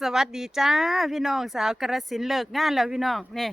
สวัสดีจ้าพี่น้องสาวกระสินเลิกงานแล้วพี่น้องนี่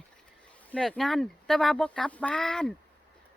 เลิกงาน แต่ว่าบ่กลับบ้าน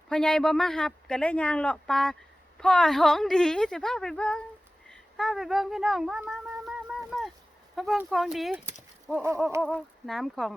พ่อใหญ่บ่มาหับก็เลยยางเลาะปลาพ่อห้องดีสิพาไปเบิ่งพาไปเบิ่งพี่น้องมามามามามามามาเบิ่งของดีโอ้โอ้โอ้โอ้โอ้น้ำของ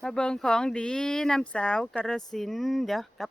มาเบิ่งของดีน้ำสาวกระสินเดี๋ยวกลับ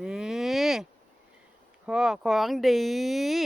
นี่พ่อของดี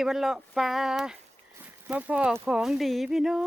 วันเลาะปลา มาพอของดีพี่น้อ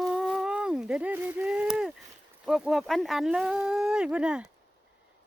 ง เด้อเด้อเด้ออวบอวบอันอันเลยพุ่นน่ะ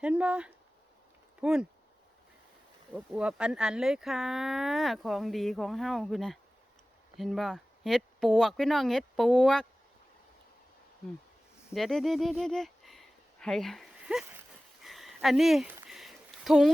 เห็นบ่พุ่นอวบอวบอันอันเลยค่ะ ของดีของเฮาพุ่นน่ะ เห็นบ่เห็ดปวกพี่น้องเห็ดปวกเดี๋ยวเดี๋ยวเดี๋ยวเดี๋ยวเดี๋ยวเดี๋ยวให้อันนี้ถุง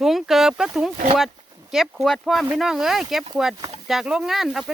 ถุงเกิบก็ถุงขวด เก็บขวดพร้อมพี่น้องเอ้ยเก็บขวดจากโรงงานเอาไป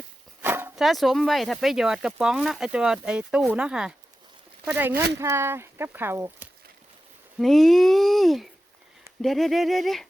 สะสมไว้ถ้าไปหยอดกระป๋องนะไอจอดไอตู้เนาะค่ะก็ได้เงินค่ะกับเขานี่เดี๋ยวเดี๋ยวเดี๋ยวเดี๋ยวเดี๋ยว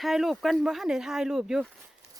ถ่ายรูปกันบ่ฮันเดี๋ยวถ่ายรูปอยู่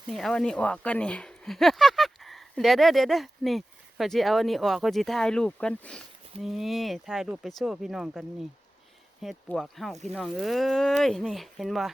นี่เอาอันนี้ออกกันนี่เดี๋ยวเดี๋ยวเดี๋ยวเดี๋ยวนี่เขาจะเอาอันนี้ออกเขาจะถ่ายรูปกัน นี่ถ่ายรูปไปโชว์พี่น้องกันนี่เฮ็ดปวกเฮาพี่น้องเอ้ยนี่เห็นบ่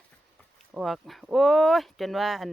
ออก โอ้ยจนว่าอัน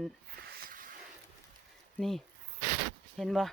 นี่ เห็นบ่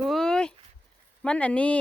อุ้ย มันอันนี้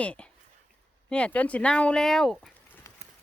เนี่ย จนสิเน่าแล้ว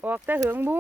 ออกแต่เหืองบู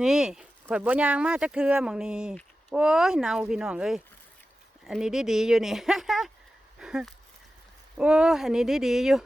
นี่ข่อยบ่ยางมาจักเทือมองนี้โอ้ยเน่าพี่น้องเอ้ย อันนี้ดีๆอยู่นี่ โอ้ อันนี้ดีๆอยู่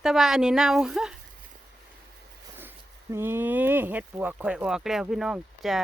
แต่ว่าอันนี้เน่า นี่เฮ็ดปวกข่อยออกแล้วพี่น้องจ้า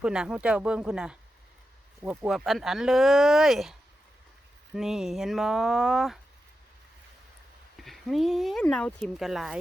คุณนะหูเจ้าเบิ้งคุณน่ะ อวบอวบอันอันเลย นี่เห็นบ่นี่เน่าถิ่มกันหลาย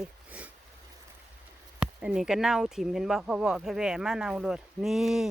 อันนี้ก็เน่าถิ่มเห็นบ่พอบ่แพ่แว่มาเน่าโลดนี่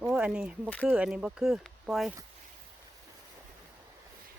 โอ้อันนี้บ่คือ อันนี้บ่คือปล่อย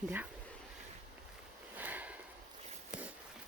เดี๋ยว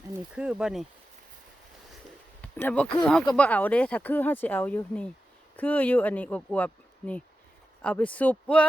อันนี้คือบ่นี่แต่บ่คือเขาก็บ่เอาเด้ ถ้าคือเขาสิเอาอยู่นี่ คืออยู่อันนี้อวบๆนี่ เอาไปสุปเว้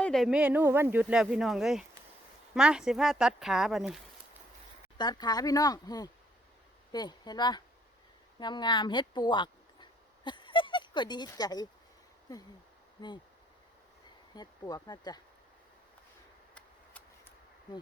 ย ได้เมนูวันหยุดแล้วพี่น้องเอ้ยมาสิพาตัดขาปะนี่ตัดขาพี่น้องเฮ้ยเห็นปะงามงามๆเฮ็ดปวก ก็ดีใจ นี่เฮ็ดปวกนะจ๊ะนี่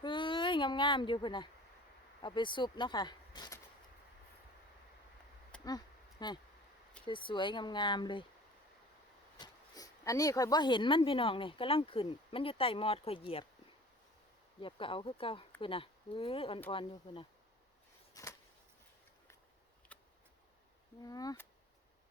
เฮ้ยงามงามๆอยู่เพื่อนนะเอาไปซุปเนาะค่ะนี่สวยๆงามๆเลย อันนี้ข่อยบ่เห็นมันพี่น้องเนี่ยกำลังขึ้น มันอยู่ใต้มอดข่อยเหยียบ เหยียบก็เอาคือเก่าเพื่อนนะเฮ้ยอ่อนๆอยู่เพื่อนนะ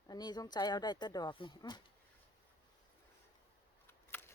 อันนี้สงสัยเอาได้แตะดอกนี่อื้อ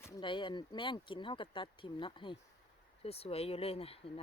อันใดอันแม่งกินเท่ากับตัดถิ่มเนาะนี่สวยๆอยู่เลยนะเห็นไหม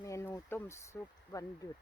เมนูต้มซุปวันหยุด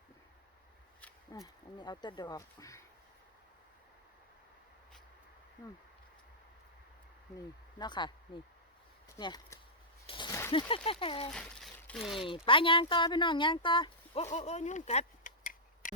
อันนี้เอาแต่ดอก อืม นี่เนาะค่ะ นี่ เนี่ย นี่ปลายางต่อพี่น้องยางต่อ โอ้โอ้โอ้ยุ่งกัด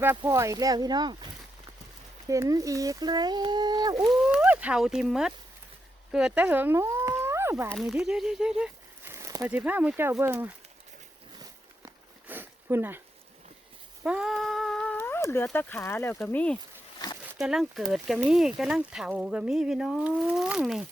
ว่าพออีกแล้วพี่น้อง เห็นอีกแล้วอู้ยเท่าทิมหมด เกิดต่เหิงเนาะบาดนี้เด้อเด้อเด้อเด้อเด้อพอสิพามือเจ้าเบิ่งพุ่นน่ะป้าเหลือตะขาแล้วก็มีกำลังเกิดก็มีกำลังเถาก็มีพี่น้องนี่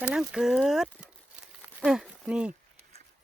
กำลังเกิดเออนี่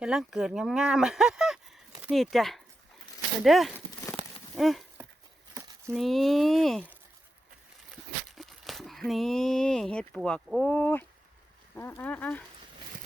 กำลังเกิดงามๆ นี่จ้ะเด้อเอ๊ะนี่นี่เห็ดปวก โอ้ยอะอะอะ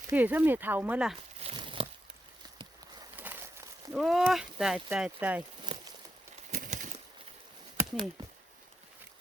พี่เสมีเถาเมื่อล่ะโอ้ยตายตายตายนี่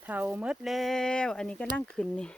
เท่าหมดแล้ว อันนี้ก็ลังขึ้นนี่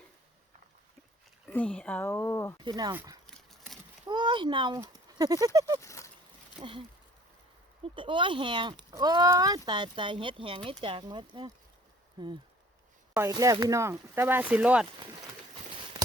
นี่เอาพี่น้องโอ้ยเน่าโอ้ยแหงโอ้ยตายตายเฮ็ดแหงนี่จากหมดนะอืมปล่อยอีกแล้วพี่น้อง แต่ว่าสิรอด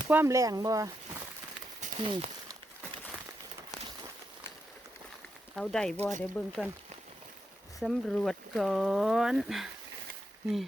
ความแรงบ่นี่ เอาได้บ่เดี๋ยวเบิ่งกันสำรวจก่อนนี่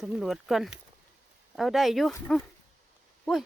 สำรวจก่อน เอาได้อยู่ อุ้ย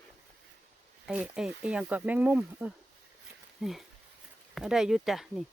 ไอไอไอหยังกอดแมงมุมเออนี่เอาได้อยุจ้ะนี่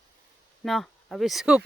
เนาะเอาไปซุป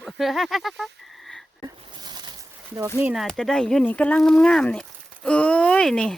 ดอกนี่น่าจะได้อยู่นี่กำลังงามๆนี่เอ้ยนี่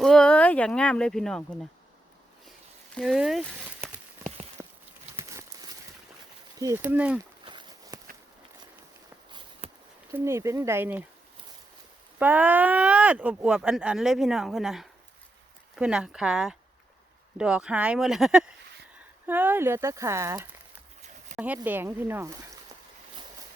เอ้ยอย่างงามเลยพี่น้องคนน่ะเอ้ยพี่สำหนึ่งสำนี่เป็นใดนี่ป้าดอบอวบๆอันๆเลยพี่น้องคนน่ะ พื่อนน่ะขาดอกหายหมดเลยเฮ้ยเหลือแต่ขาเฮ็ดแดงพี่น้อง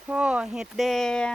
พ่อเห็ดแดง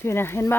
พี่นะเห็นบ่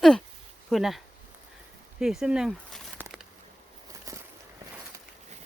เอ้ยพูดนะพี่ซึมหนึ่ง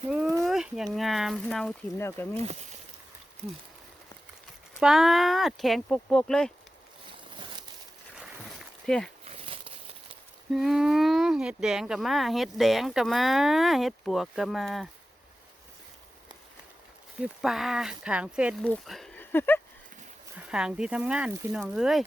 เฮ้ยอย่างงามเนาถิ่มแล้วก็มีฟาดแข็งปกๆเลย เพี่ยอืมเห็ดแดงกับมาเห็ดแดงกับมาเห็ดปวกกับมา อยู่ป่าขางเฟซบุ๊กทางที่ทำงานพี่น้องเอ้ย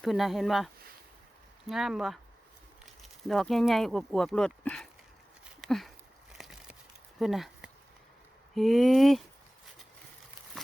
เพุ่นนะเห็นบ่งามบ่ดอกใหญ่ๆอวบๆรดอื้อเพุ่นนะเฮ้ย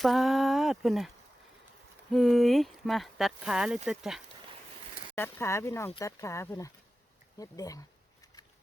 ฟาดเพุ่นนะเฮ้ยมาตัดขาเลยจ้ะจ้ะ ตัดขาพี่น้องตัดขาเพุ่นน่ะเฮ็ดแดง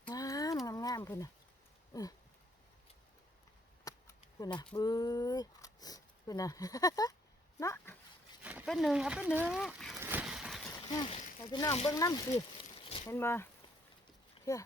งามงามงามเพุ่นน่ะเพุ่นน่ะบื้อเพุ่นน่ะเนาะเป็นหนึ่งเอาเป็นหนึ่งอะให้พี่น้องเบิ้งน้ำสิเห็นบ่เฮ้ย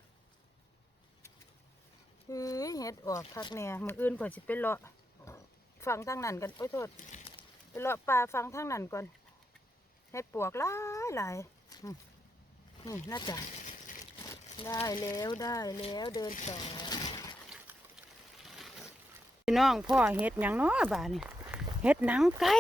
เฮ้ยเห็ดออกคักเนี่ยมืออื่นก่อนสิไปเลาะฟังทางนั้นกันโอ้ยโทษไปเลาะปลาฟังทางนั้นก่อนเห็ดปวกหลายหลาย นี่น่าจะได้แล้วได้แล้วเดินต่อพี่น้องพ่อเห็ดหยังนาะบ้านี่เห็ดหนังไก่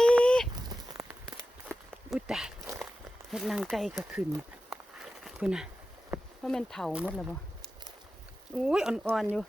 อุ้ยแตายเห็ดหนังไก่ก็ขึ้นเพื่อนนะเพราะมันเถาหมดแล้วบ่อุ้ยอ่อนๆอยู่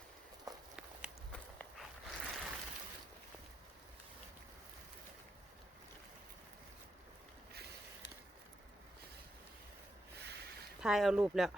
ายเอารูปแล้ว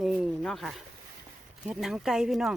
นี่เนาะค่ะเห็ดหนังไก่พี่น้อง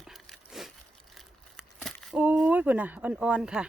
อุ้ยเพื่อนะอ่อนๆค่ะ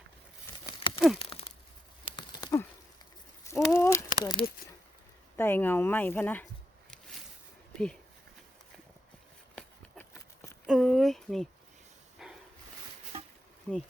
โอ้ยเกิดดิไตเงาไหมพะนะพี่เอ้ยนี่นี่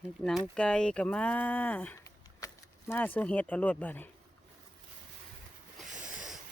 เห็ดหนังไก่กับมา มาสูเห็ดเอารวดบ้านี่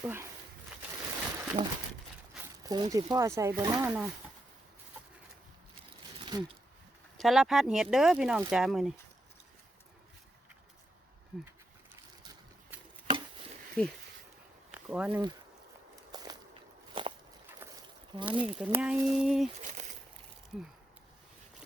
โอ้ย เนาะถุงสิพ่อใส่บนนอเนาะสารพัดเห็ดเด้อพี่น้องจ้ามือนี่พี่ก้อนหนึ่งก้อนนี่ก็ใหญ่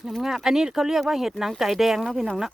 งามงามอันนี้เขาเรียกว่าเห็ดหนังไก่แดงเนาะพี่น้องเนาะ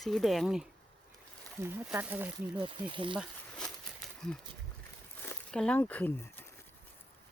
สีแดงนี่นี่เขาตัดเอาแบบนี้รถนี่เห็นปะ กำลังขึ้น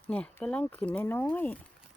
เนี่ยกำลังขึ้นน้อย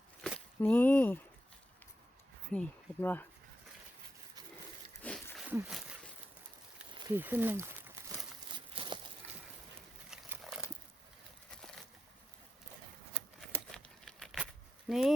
ๆนี่ นี่เห็นปะอืมพี่ขึ้นหนึ่งนี่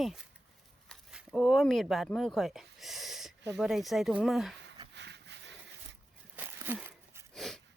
โอ้มีดบาดมือข่อยข่บ่ได้ใส่ถุงมือ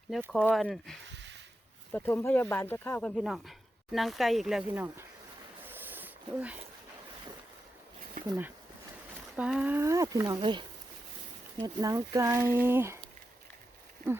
เดี๋ยวคอน ปฐมพยาบาลจะเข้ากันพี่น้องนางไก่อีกแล้วพี่น้องโอ้ยคุณนะป้าพี่น้องเอ้ยเห็ดหนังไก่อื้อ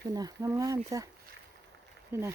คุณนะงามๆจ้ะคุณนะ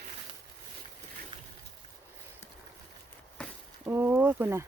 โอ้คุณน่ะ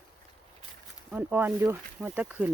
อ่อนๆอยู่มันตะขึ้น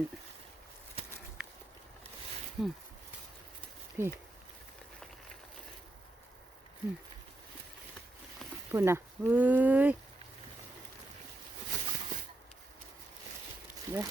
อืม พี่อืมคุณน่ะเฮ้ยเดี๋ยว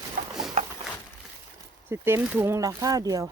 สิเต็มถุงละข้าวเดียว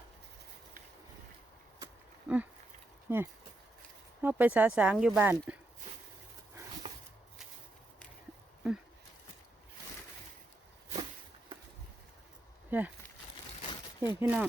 เนี่ยเอาไปสาสางอยู่บ้านเนี่ยเฮ้ยพี่น้อง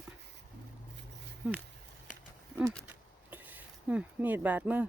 มีดบาดมือ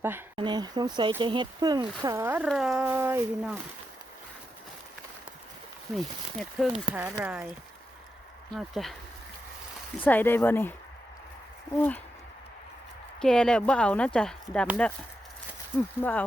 ไปอันนี้สงสัยจะเฮ็ดพึ่งขารายพี่น้องนี่เห็ดพึ่งขารายเราจะใส่ได้บ่นี่โอ้ยแกแล้วบ่เอานะจ๊ะดำแล้วอืมบ่เอา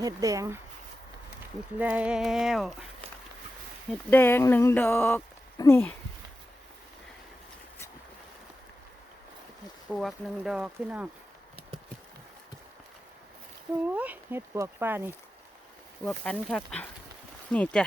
เห็ดแดงอีกแล้ว เห็ดแดงหนึ่งดอกนี่เห็ด ปวกหนึ่งดอกพี่น้องโอ้ยเห็ดปวกป้านี่อวบอันครับนี่จ้ะ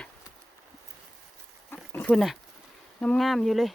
พุ่นน่ะงามๆอยู่เลย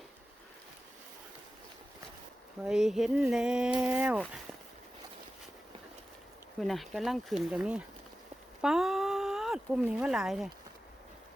คอยเห็นแล้วพุ่นน่ะกำลังขึ้นกับมีป้าดปุ่มนี้ว่าหลายเลย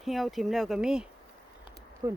เหี่ยวถิ่มแล้วกับมีพุ่น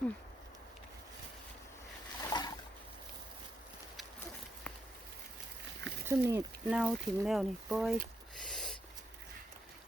อืม ชุดนี้เน่าถิ่มแล้วนี่ปล่อย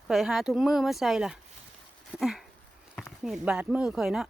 ข่อยหาถุงมือมาใส่ล่ะอะมีดบาดมือข่อยเนาะ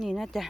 นี่นะจ๊ะ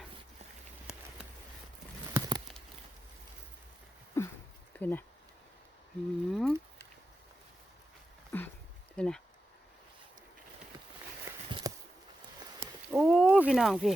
คือนะหืมคือนะโอ้พี่น้องพี่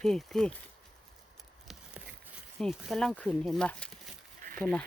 พี่พี่นี่กำลังขึ้นเห็นปะคือนะ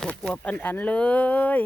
อวบๆอันๆเลย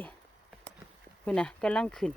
คือนะกำลังขึ้น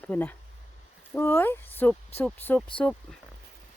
เพื่อนะเอ้ยสุบสุบสุบสุบ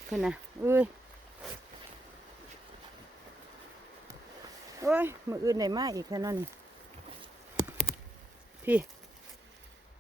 เพื่อนะเอ้ยเอ้ยมืออื่นได้มาอีกแล้วเนาะนี่พี่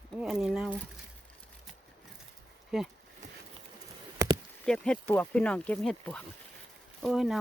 เอ้ยอันนี้เน่า เก็บเห็ดปวกพี่น้องเก็บเห็ดปวก โอ้ยเนา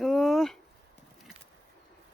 โอ้ย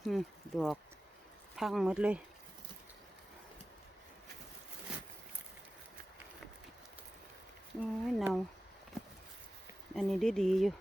อืมดอกพังหมดเลยโอ้ยเนาอันนี้ดีดีอยู่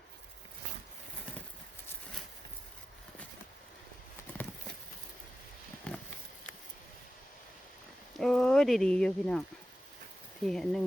โอ้ย ดีๆอยู่พี่น้องพี่อันหนึ่ง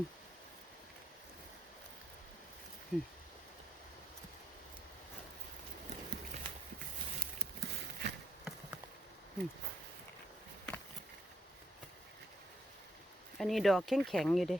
อันนี้ดอกแข็งแข็งๆอยู่ด้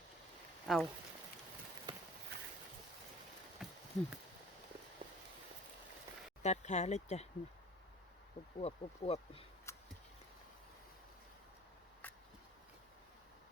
เอาตัดขาเลยจ้ะอวบอวบอวบอวบ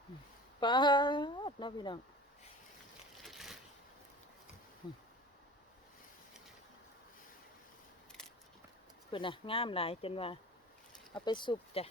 อืม ป๊าดเนาะพี่น้องอืมเพื่อนนะงามหลายจนว่า เอาไปสุบจ้ะ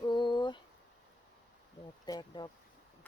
โอ้ยดอกแตกดอก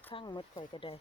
ข้างมดข่อยก็ได้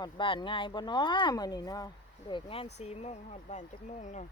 อดบ้านง่ายบ่เนาะมื้อนี้เนาะเลิกงานสี่โมงหอดบ้านจักโมงเนาะ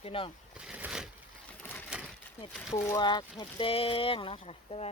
พี่น้องเห็ดปวกเห็ดแดงนะค่ะแต่ว่า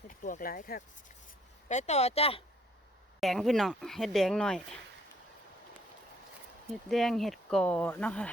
เห็ดปวกหลายคักไปต่อจ้ะแดงพี่น้องเห็ดแดงหน่อย เห็ดแดงเห็ดกอเนาะค่ะ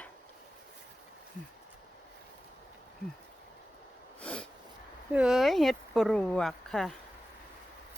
เฮ้ยเห็ดปลวกค่ะ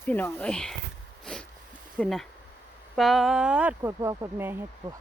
พี่น้องเอ้ย ขึ้นนะปาดขวดพ่อขวดแม่เห็ดปวก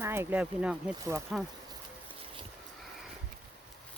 มาอีกแล้วพี่น้องเห็ดปวกเฮา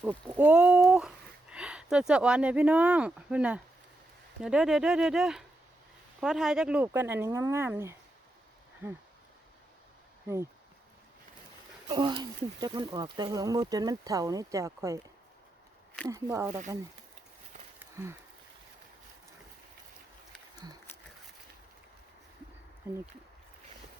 โอ้โอ้สดสะอ่อนเนี่ยพี่น้องขึ้นนะเดี๋ยวเด้อเดี๋ยวเด้อเดี๋ยวเด้อขอถ่ายจากรูปกันอันนี้งามๆนี่นี่โอ้ยจักมันออกแต่เหืองโมจนมันเถ่านี่จากข่อยเอ้ยบ่เอาดอกกันนี่ฮะอั นนี้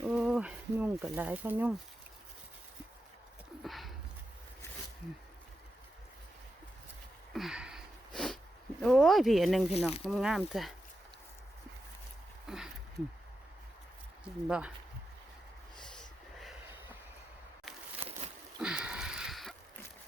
โอ้ยุ่งกันหลายเพะยุ่งโอ้ยพี่อันหนึ่งพี่น้องงามจ้ะบ่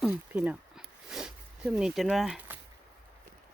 อืมพี่น้องช่วงนี้จนว่า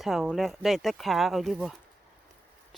เถ่าแล้วได้ตะขาเอาดีบ่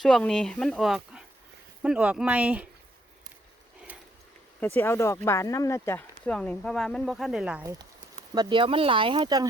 ช่วงนี้มันออก มันออกใหม่ก็สิเอาดอกบานน้ำนะจ๊ะช่วงนี้เพราะว่ามันบ่คันได้หลาย บัดเดียวมันหลายเฮาจัง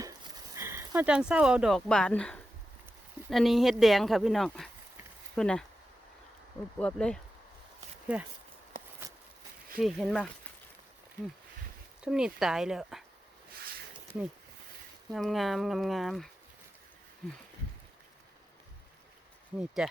เฮาจังเศร้าเอาดอกบาน อันนี้เฮ็ดแดงค่ะพี่น้องคุณนะอวบๆเลยเพื่อพี่เห็นบ่ทุมนี้ตายแล้วนี่งามงามงามงามนี่จ้ะ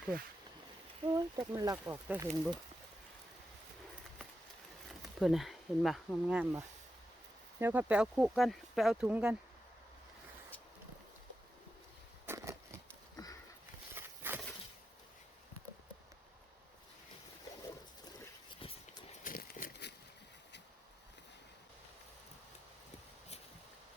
เพื่อโอ้ยจักมันหลักออกจะเห็นบุเพื่อนนะเห็นบ่งามงามๆบ่เดี๋ยวเขาไปเอาคุกัน ไปเอาถุงกัน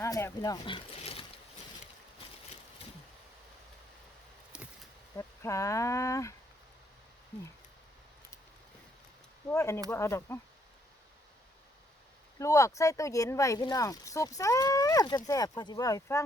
มาแล้วพี่น้องตัดขาโอ้ยอันนี้ว่าเอาดอกเนะลวกใส่ตู้เย็นไว้พี่น้องซุปแซ่บแซ่บๆพอสิบ่ให้ฟัง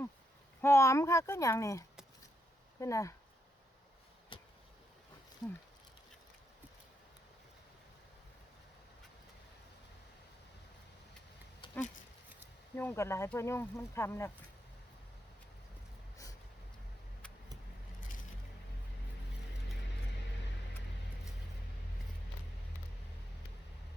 หอมค่ะก็อย่างนี้เพื่นน่ะอืม ยุ่งกันหลายเพื่อยุ่งมันทำแล้ว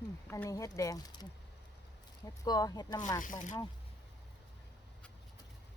อืมอันนี้เห็ดแดง เห็ดกอเห็ดน้ำหมากบานเฮา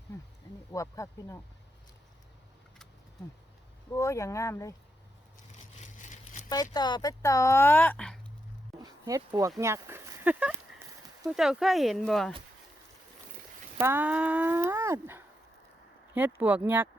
อืมอันนี้อวบคักพี่น้องอืมโอ้ยอย่างงามเลย ไปต่อไปต่อ เห็ดปวกยักษ์ ผู้เจ้าเคยเห็นบ่ป้าดเห็ดปวกยักษ์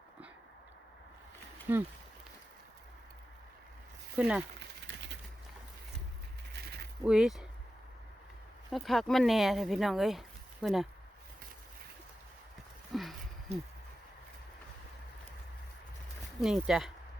ขึ้นน่ะ อุ้ยแล้วคักมันแน่เถอะพี่น้องเอ้ยเพื่อนน่ะนี่จ้ะ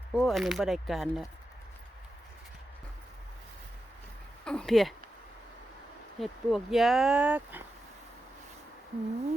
โอ้ อันนี้บ่ได้การแล้วเพีย เห็ดปวกยักษ์หืม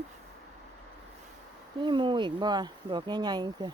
นี่หมูอีกบ่ดอกใหญ่ๆคือ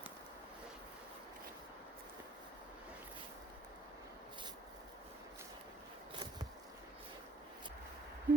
อื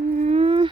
ม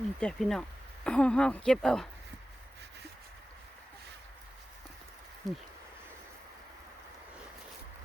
นี่จ้ะพี่น้องเฮาเก็บเอา นี่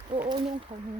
โอ้โอ้นุ่ง เขาหู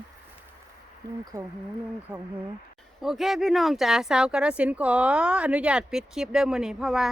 นุ่งเขาหูนุ่งเขาหูโอเค พี่น้องจ๋าสาวกระสินขออนุญาตปิดคลิปเด้อมื้อนี้เพราะว่า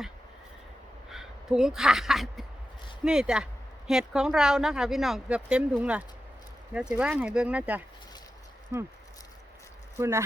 ถุงขาด นี่จ้ะเห็ดของเรานะคะพี่น้องเกือบเต็มถุงละเดี๋ยวสิว่างให้เบิ่งนะจ๊ะคุณนะ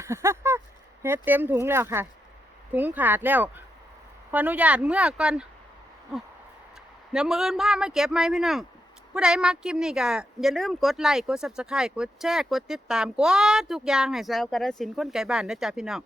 เห็ดเต็มถุงแล้วค่ะ ถุงขาดแล้ว ขออนุญาตเมื่อก่อนเดี๋ยวมืออื่นพามาเก็บไหมพี่น้อง ผู้ใดมักคลิปนี้ก็อย่าลืมกดไลค์กดซับสไครต์กดแชร์กดติดตามกดทุกอย่างให้สาวกระสินธุ์คนไกลบ้านนะจ๊ะพี่น้อง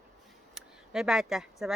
บ๊ายบายจ้ะสวัสดี